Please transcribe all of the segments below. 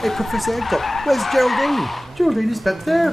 Hey, Professor Edgar, where's Geraldine? Geraldine is back there.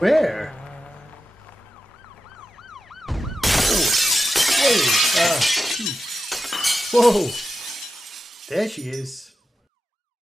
Where? Whoa. uh. Ah, hmm. Whoa. There she is.